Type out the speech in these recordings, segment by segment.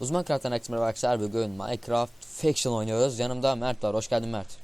Uzman Craft'tan herkese merhaba arkadaşlar. Bugün Minecraft Faction oynuyoruz. Yanımda Mert var. Hoş geldin Mert.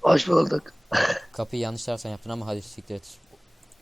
Hoş bulduk. Kapıyı yanlış taraftan yaptın ama hadi siktir et.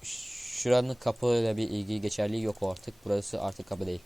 Şuranın kapıyla bir ilgili geçerliği yok o artık. Burası artık kapı değil.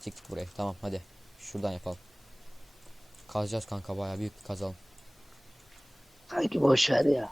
Siktik burayı. Tamam hadi. Şuradan yapalım. Kazacağız kanka bayağı büyük bir kazalım. Sanki boş ver ya.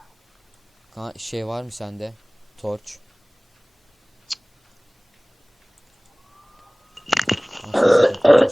Kanka şey var mı sende? Torç.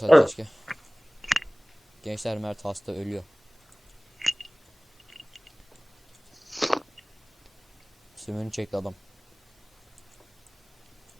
Olsaydı keşke. Gençler Mert hasta ölüyor. Sümünü çekti adam.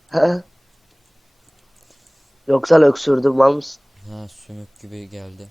Ha? Yoksa öksürdüm mal mısın? Ha sümük gibi geldi.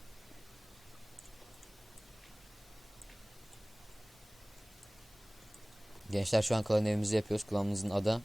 Gençler şu an klan evimizi yapıyoruz. Klanımızın adı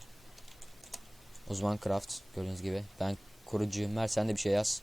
Uzman Craft gördüğünüz gibi. Ben kurucuyum. Mert sen de bir şey yaz.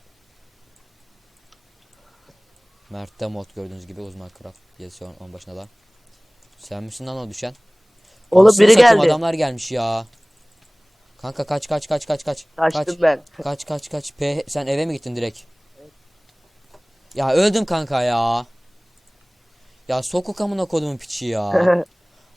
Mert de mod gördüğünüz gibi Uzman Craft yazıyor onun başına da. Sen misin lan o düşen? Oğlum Anasını biri satayım, geldi. Adamlar gelmiş ya. Kanka kaç kaç kaç kaç kaç. Kaçtım kaç. ben. Kaç kaç kaç. P sen eve mi gittin direkt? Ya öldüm kanka ya. Ya sokuk amına kodumun piçi ya.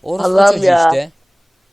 Orası Allah'ım çocuğu ya. işte.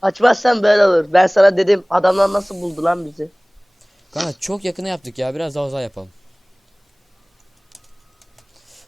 Açmazsan böyle olur. Ben sana dedim adamlar nasıl buldu lan bizi? Kanka çok yakına yaptık ya. Biraz daha uzağa yapalım.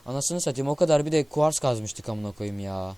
Anasını satayım o kadar bir de kuvars kazmıştık amına koyayım ya.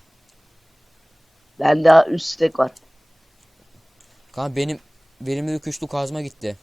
Ben daha üst stek var. Kanka benim verimli üçlü kazma gitti.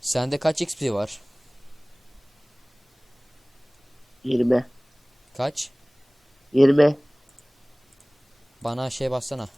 Sende kaç XP var? 20. Kaç? 20. Bana şey bassana.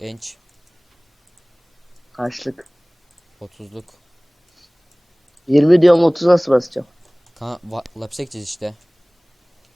Enç Kaçlık? 30'luk. 20 diyorum 30 nasıl basacağım? Kanka lapise gideceğiz işte.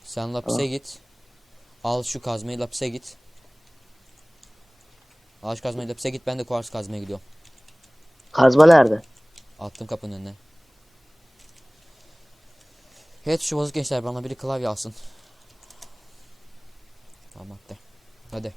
Sen lapise Tamam. git. Al şu kazmayı lapise git. Al şu kazmayı lapise git. Ben de kuvars kazmaya gidiyorum. Kazma nerede? Attım kapının önüne. Evet şu bozuk gençler bana biri klavye alsın. Tamam hadi. Hadi.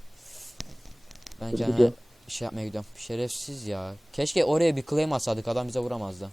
Ben kendime şey yapmaya gidiyorum. Şerefsiz ya. Keşke oraya bir claim atsadık adam bize vuramazdı.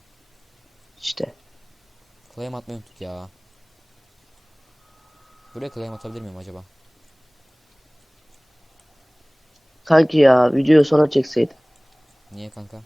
İşte. Claim atmayı unuttuk ya. Buraya claim atabilir miyim acaba? Kanki ya videoyu sonra çekseydim. Niye kanka?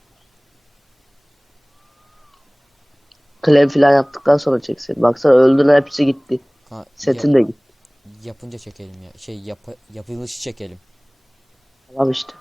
Klem filan yaptıktan sonra çekseydim. Baksana öldüğüne hepsi gitti. Ka- Setin ya- de gitti. yapınca çekelim ya. Şey yap yapılışı çekelim. Tamam işte.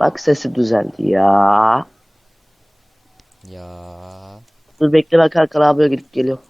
Bak sesi düzeldi ya. Ya. Dur bekle ben Karkar abiye gidip geliyorum.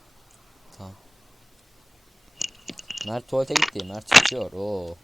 Mert tuvalete gitti. Mert sıçıyor. Oo.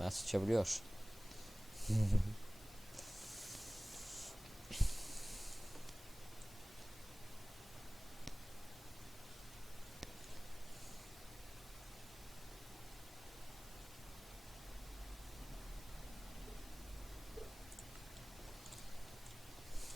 Mert sıçabiliyor.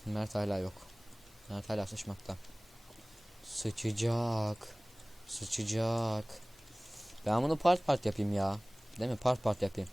Mert hala yok. Mert hala sıçmakta. Sıçacak. Sıçacak. Ben bunu part part yapayım ya. Değil mi? Part part yapayım.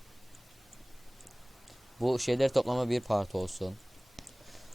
Bu şeyleri toplama bir part olsun.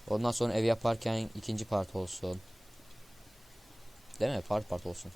Ondan sonra ev yaparken ikinci part olsun. Değil mi? Part part olsun.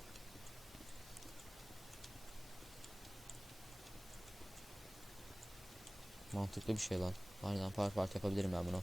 Mantıklı bir şey lan. Aynen part part yapabilirim ben bunu.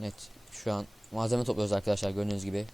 Evet. Şu an malzeme topluyoruz arkadaşlar gördüğünüz gibi.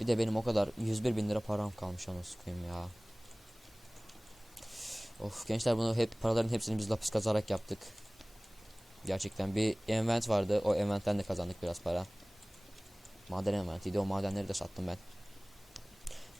Bir de benim o kadar 101 bin lira param kalmış ama sıkayım ya. Of gençler bunu hep paraların hepsini biz lapis kazarak yaptık. Gerçekten bir event vardı. O eventten de kazandık biraz para. Maden eventiydi. O madenleri de sattım ben.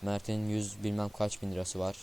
Mert'in 100 bilmem kaç bin lirası var.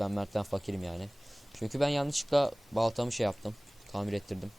Ben Mert'ten fakirim yani. Çünkü ben yanlışlıkla baltamı şey yaptım. Tamir ettirdim.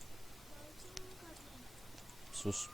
Sus.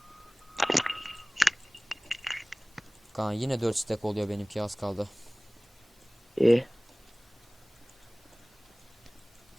Kaan yine 4 stack oluyor benimki az kaldı. İyi.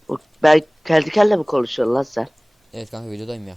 Bu- Ben kendi kendine mi konuşuyorsun lan sen? Evet kanka videodayım ya.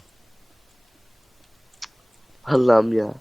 Allah'ım ya.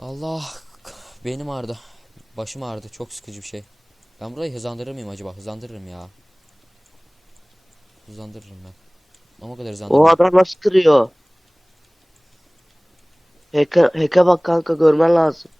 Allah benim ağrıdı. Başım ağrıdı. Çok sıkıcı bir şey. Ben burayı hızlandırır mıyım acaba? Hızlandırırım ya. Hızlandırırım ben. Ama o kadar O hızlandırmam. adam nasıl kırıyor? Hack'e hack'e bak kanka görmen lazım.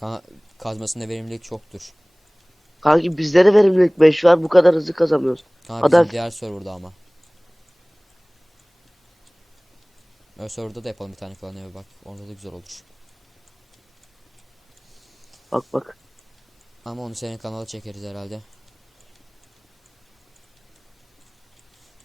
Ka- kazmasında verimlilik çoktur. Kanki bizde de verimlilik 5 var bu kadar hızlı kazamıyoruz. Bizim Adam- diğer serverda ama. O serverda da yapalım bir tane klan evi bak. Orada da güzel olur. Bak bak. Ama onu senin kanala çekeriz herhalde.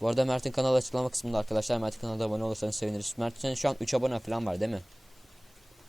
Bu arada Mert'in kanalı açıklama kısmında arkadaşlar. Mert'in kanalına abone olursanız seviniriz. Mert senin şu an 3 abone falan var değil mi?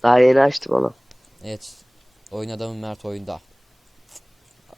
Daha yeni açtım onu. Evet. Oyun adamı Mert oyunda.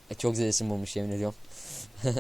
E, Çok isim bulmuş yemin ediyorum.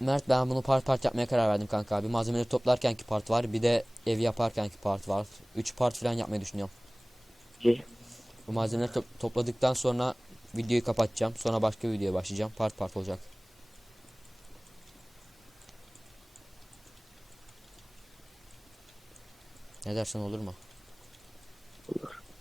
Mert ben bunu part part yapmaya karar verdim kanka. Bir malzemeleri toplarken ki part var. Bir de evi yaparken ki part var. 3 part falan yapmayı düşünüyorum. İyi. Bu malzemeleri to- topladıktan sonra videoyu kapatacağım. Sonra başka bir videoya başlayacağım. Part part olacak. Ne dersen olur mu?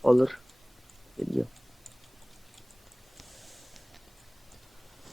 Olur. Bilmiyorum.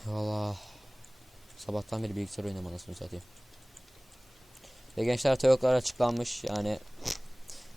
Valla sabahtan beri bilgisayar oynamam anasını satayım. Ve gençler teoklar açıklanmış yani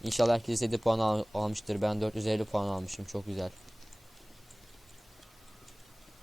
İnşallah herkes 7 puan al- almıştır. Ben 450 puan almışım. Çok güzel.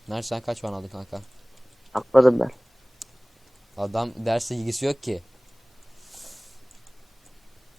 Mert sen kaç puan aldın kanka? Atladım ben. Adam derse ilgisi yok ki.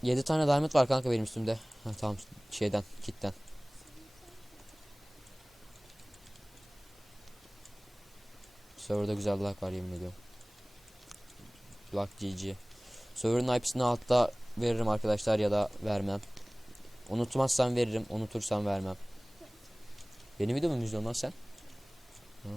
7 tane diamond var kanka benim üstümde. Ha, tamam şeyden kitten. Serverda güzel lag var yemin ediyorum. Lag GG. Server'ın IP'sini altta veririm arkadaşlar ya da vermem. Unutmazsam veririm, unutursam vermem. Benim videomu mu izliyorsun lan sen? Ha.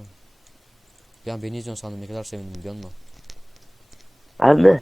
Bir beni izliyorsun sandım ne kadar sevindim biliyor musun? Ben mi?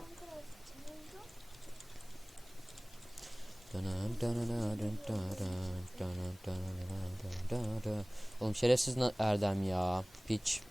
Oğlum şerefsiz Erdem ya. Piç.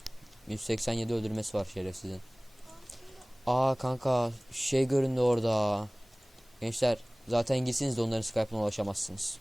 187 öldürmesi var şerefsizin. Aa kanka şey göründü orada. Gençler zaten gitsiniz de onların Skype'ına ulaşamazsınız.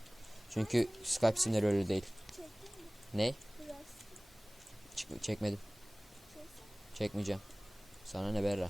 Çünkü Skype isimleri öyle değil. Ne? Çık çekmedim. Çekmeyeceğim. Sana ne Berra?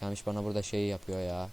Gelmiş bana burada şey yapıyor ya.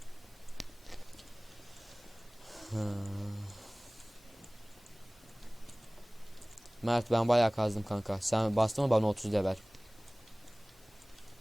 Mert ben bayağı kazdım kanka. Sen bastın mı bana 30 level?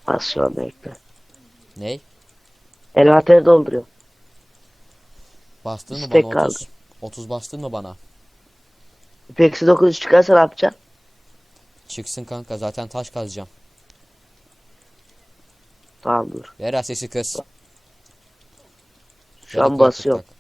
Az şu an bekle. Ney? Envanteri dolduruyor. Bastın mı İstek bana kaldı. 30? 30 bastın mı bana? Eksi 9 çıkarsa ne yapacaksın? Çıksın kanka zaten taş kazacağım. Tamam dur. Ver sesi kız. Şu an kulaklık basıyorum. tak.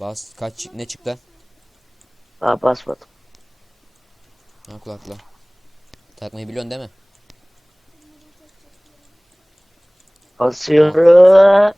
Bas. Kaç ne çıktı? Aa basmadım. Ha kulakla. Takmayı biliyorsun değil mi? Basıyorum.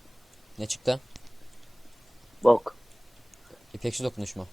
Ne çıktı? Bok. İpeksi dokunuş mu?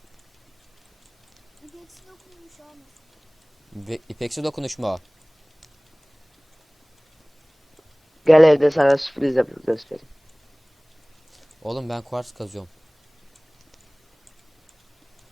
İpeksi dokunmuş ama. Ve ipeksi dokunuş mu? o? Gel evde sana sürpriz yapayım göstereyim. Oğlum ben kuars kazıyorum.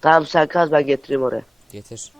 Tamam sen kaz ben getireyim oraya. Getir.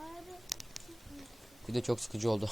De çok sıkıcı oldu.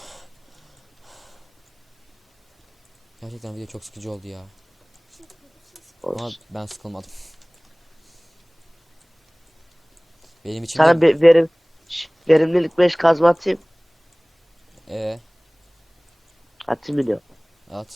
Gerçekten video çok sıkıcı oldu ya. Ama ben sıkılmadım. Benim için Sana de... verim verimlilik 5 kazma atayım. Ee, Atayım biliyorum. at.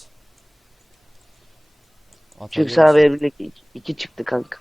Çünkü Atabiliyor sana verimlilik 2 çıktı kanka.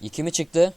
İki mi çıktı?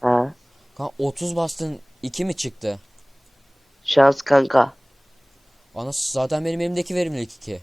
Ha. Kanka 30 bastın 2 mi çıktı? Şans kanka. Ana zaten benim elimdeki verimlilik 2.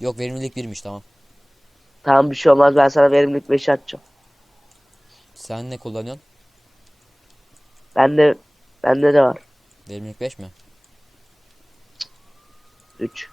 Yok verimlilik 1'miş tamam. Tamam bir şey olmaz ben sana verimlilik 5 atacağım. Sen ne kullanıyorsun? Bende bende de var. Verimlilik 5 mi? 3.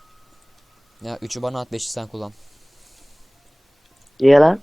Ya 3'ü bana at 5'i sen kullan. Niye lan?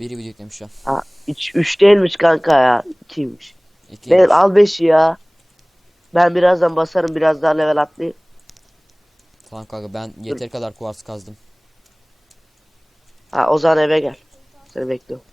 Biri video yüklemiş şu an. Ha 3 3 değilmiş kanka ya. 2'ymiş. 2 Benim al 5'i ya. Ben birazdan basarım biraz daha level atlayayım. Tamam kanka ben yeteri kadar kuars kazdım. Ha o zaman eve gel. Seni bekliyorum.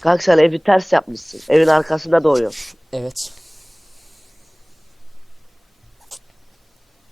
Kanka sen evi ters yapmışsın. Evin arkasında doğuyor. Evet.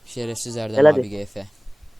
Şerefsiz Erdem hadi. abi GF.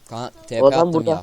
Kan TP attım burada. ya.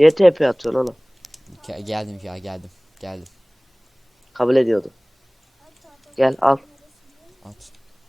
Niye TP atıyorsun oğlum? Ke- geldim ya geldim. Geldim. Kabul ediyordum. Gel al. At.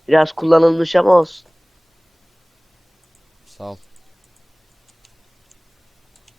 Biraz kullanılmış ama olsun. Sağ ol.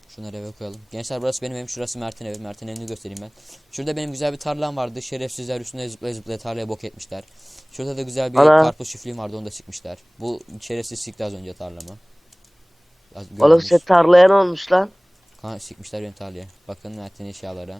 Şunları eve koyalım. Gençler burası benim evim. Şurası Mert'in evi. Mert'in evini göstereyim ben. Şurada benim güzel bir tarlam vardı. Şerefsizler üstüne zıplaya zıplaya tarlaya bok etmişler. Şurada da güzel bir Ana. karpuz çiftliğim vardı. Onu da çıkmışlar. Bu şerefsiz sikti az önce tarlamı. Az Oğlum gördünüz. sen tarlaya ne olmuş lan? Ha, sikmişler tarlaya. Bakın Mert'in eşyaları.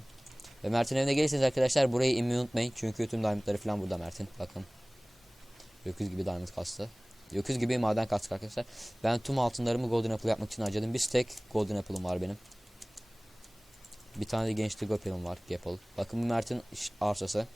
Ve Mert'in evine gelirseniz arkadaşlar burayı inmeyi unutmayın. Çünkü tüm diamondları falan burada Mert'in. Bakın. Öküz gibi diamond kastı. Öküz gibi maden kastık arkadaşlar. Ben tüm altınlarımı golden apple yapmak için harcadım. Bir stack golden apple'ım var benim. Bir tane de gençlik apple'ım var. Apple. Bakın bu Mert'in arsası.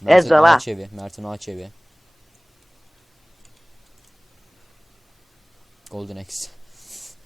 Mert'in ağaç evi. Mert'in ağaç evi. Golden Axe.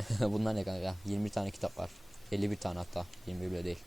Bunlar ne kanka? 21 tane kitap var. 51 tane hatta. 21 bile değil.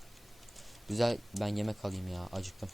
Güzel ben yemek alayım ya acıktım.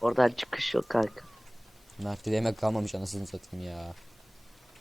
Oradan çıkış yok kanka. Mert'te de yemek kalmamış anasını satayım ya.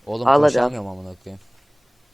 Oğlum Al koşamıyorum amına koyayım.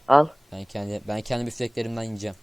Al. Ben kendi ben kendi bifteklerimden yiyeceğim.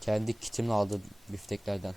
Kendi kitimle aldı bifteklerden.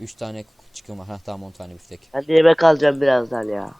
3 tane çıkım var. Ha tamam 10 tane biftek. Ben de yemek alacağım birazdan ya.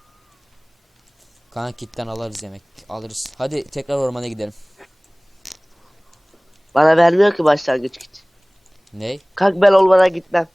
Kan kitten alırız yemek. Alırız. Hadi tekrar ormana gidelim. Bana vermiyor ki başlangıç kit. Ney? Kalk ben olmadan gitmem.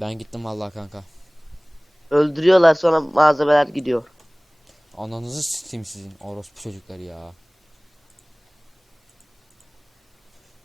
Ben gittim vallahi kanka. Öldürüyorlar sonra malzemeler gidiyor. Ananızı sikeyim sizin orospu çocukları ya.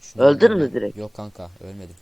Şunu Öldün mü direkt? Yok kanka ölmedim.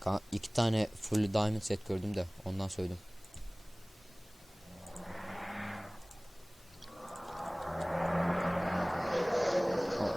Kanka iki tane full diamond set gördüm de ondan söyledim.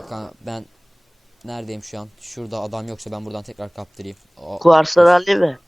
Kanka ben neredeyim şu an? Şurada adam yoksa ben buradan tekrar kaptırayım. O, Kuarslar halli mi?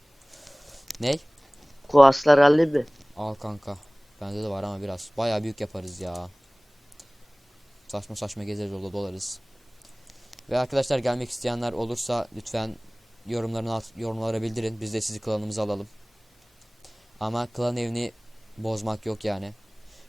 ney? Kuarslar halli mi? Al kanka. Bende de var ama biraz. Bayağı büyük yaparız ya. Saçma saçma gezeriz orada dolarız. Ve arkadaşlar gelmek isteyenler olursa lütfen yorumlarını alt, yorumlara bildirin. Biz de sizi klanımıza alalım. Ama klan evini bozmak yok yani.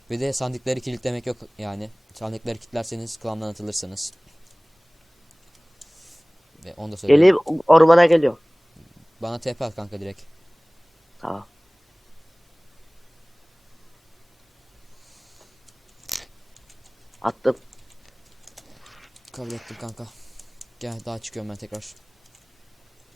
Bir de sandıkları kilitlemek yok yani. Sandıkları kilitlerseniz klandan atılırsınız. Ve onu da söyleyeyim. Geleyim ormana geliyor. Bana TP at kanka direkt. Tamam. Attım. Kabul ettim kanka. Gel daha çıkıyorum ben tekrar.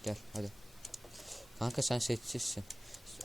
Gel hadi. Kanka sen sessizsin.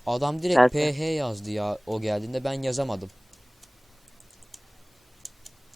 Adam direkt Nerede? PH yazdı ya o geldiğinde ben yazamadım.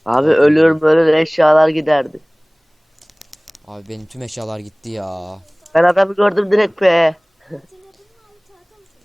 Abi ölür ölür eşyalar giderdi. Abi benim tüm eşyalar gitti ya. Ben adamı gördüm direkt abi mı?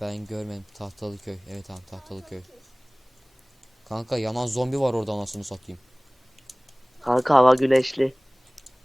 Ben görmedim Tahtalıköy. Evet tamam Tahtalıköy. Kanka yanan zombi var orada anasını satayım. Kanka hava güneşli.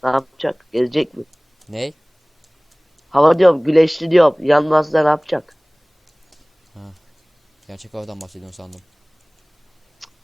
Ne yapacak? Gezecek mi? Ney? Hava diyorum güneşli diyorum. Yanmaz da ne yapacak? Gerçek havadan bahsediyorsun sandım.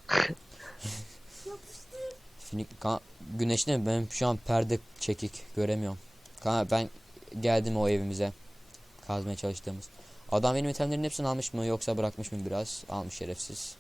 Finik, kan, güneşli mi? Benim şu an perde çekik göremiyorum. Kanka ben geldim o evimize. Kazmaya çalıştığımız. Adam benim itemlerin hepsini almış mı yoksa bırakmış mı biraz? Almış şerefsiz.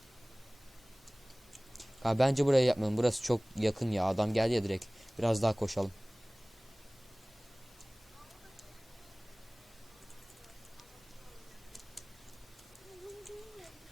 Kanka bence burayı yapmayalım. Burası çok yakın ya. Adam geldi ya direkt. Biraz daha koşalım.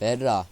Berra.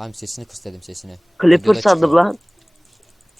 Abi sesini kıs dedim sesini. Clipper Videoda sandım çıkıyor. lan.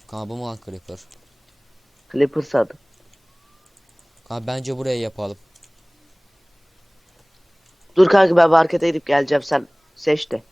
Kanka bu mu lan Creeper? Clipper sandım. Kanka bence buraya yapalım. Dur kanka ben markete gidip geleceğim sen seç de.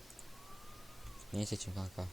Neyi seçeyim kanka?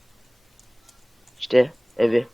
İşte evi.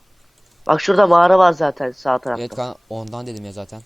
Bak şurada mağara var zaten sağ tarafta. Evet kanka ondan dedim ya zaten.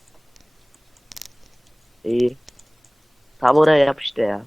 İyi. Tam oraya yap işte ya.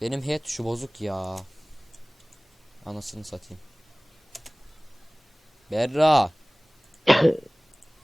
Benim head şu bozuk ya. Anasını satayım. Berra.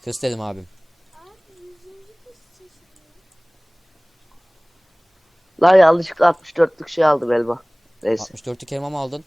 Kız dedim abim. Lan yanlışlıkla 64'lük şey aldım elma. Neyse. 64'lük elma mı aldın?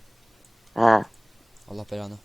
Ha. Allah belanı.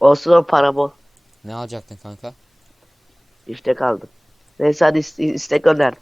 Olsun o para bol. Ne alacaktın kanka? İftek aldım. Neyse hadi iste- istek gönder.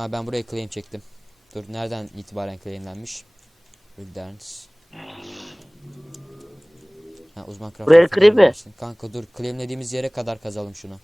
Ha ben buraya claim çektim. Dur nereden itibaren claimlenmiş? Builders. Ha uzman craft. Buraya claim mi? Kanka dur claimlediğimiz yere kadar kazalım şunu.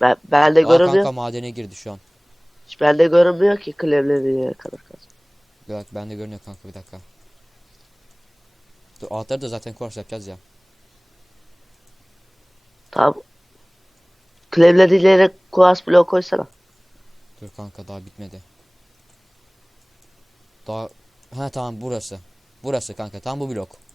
Ben, bende Aa görünmüyor. kanka madene girdi şu an. Hiç bende görünmüyor ki klevleri yere kadar kaz. Bak bende görünüyor kanka bir dakika. Dur altları da zaten kurs yapacağız ya. Tamam. Klevleri yere kuas bloğu koysana. Dur kanka daha bitmedi. Daha ha tamam burası. Burası kanka tam bu blok.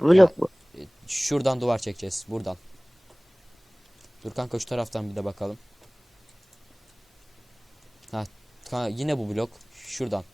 Blok mu? E, Şuradan duvar çekeceğiz buradan. Dur kanka şu taraftan bir de bakalım. Ha kanka yine bu blok şuradan.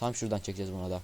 Tam şuradan çekeceğiz buna da.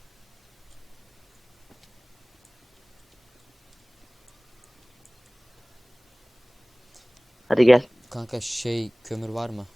Hadi gel. Kanka şey kömür var mı?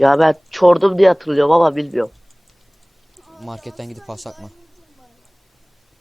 Ya ben çordum diye hatırlıyorum ama bilmiyorum. Marketten gidip alsak mı?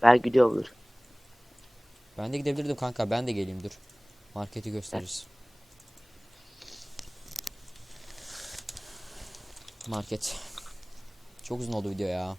Ben gidiyorumdur. Ben de gidebilirdim kanka ben de geleyim dur. Marketi gösteririz. Market. Çok uzun oldu video ya.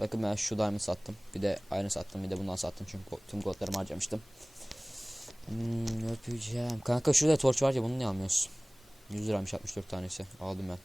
Bakın ben şu diamond sattım. Bir de iron sattım. Bir de bundan sattım. Çünkü tüm goldlarımı harcamıştım. Hmm, öpeceğim. Kanka şurada torç var ya bunu niye almıyorsun? 100 liraymış 64 tanesi. Aldım ben.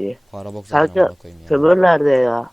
İyi. Para bok zaten Kanka amına koyayım ya. kömür nerede ya?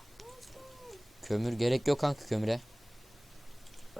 Kömür gerek yok kanka kömüre.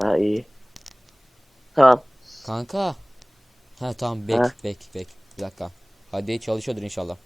Ha iyi. Tamam. Kanka. Ha tamam bek Ha. bek bek. Bir dakika. Hadi çalışıyordur inşallah.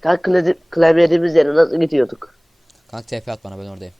Kanka klavye- klavyemiz yere nasıl gidiyorduk? Kanka TP at bana ben oradayım.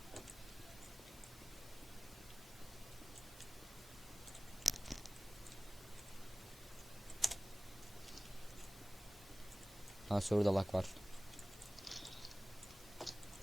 Ha soruda lak var.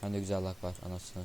Hem de güzel lak var anasını.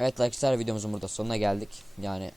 Evet arkadaşlar videomuzun burada sonuna geldik. Yani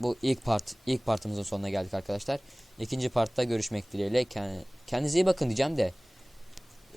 bu ilk part ilk partımızın sonuna geldik arkadaşlar. İkinci partta görüşmek dileğiyle. Kend- Kendinize iyi bakın diyeceğim de.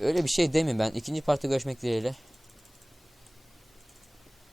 Öyle bir şey demeyeyim ben. İkinci partta görüşmek dileğiyle.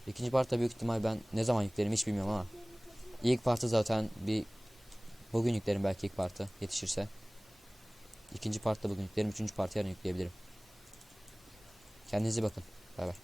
İkinci partta büyük ihtimal ben ne zaman yüklerim hiç bilmiyorum ama. İlk partı zaten bir bugün yüklerim belki ilk partı yetişirse. İkinci partta bugün yüklerim. Üçüncü partı yarın yükleyebilirim. Kendinize bakın. Bay bay.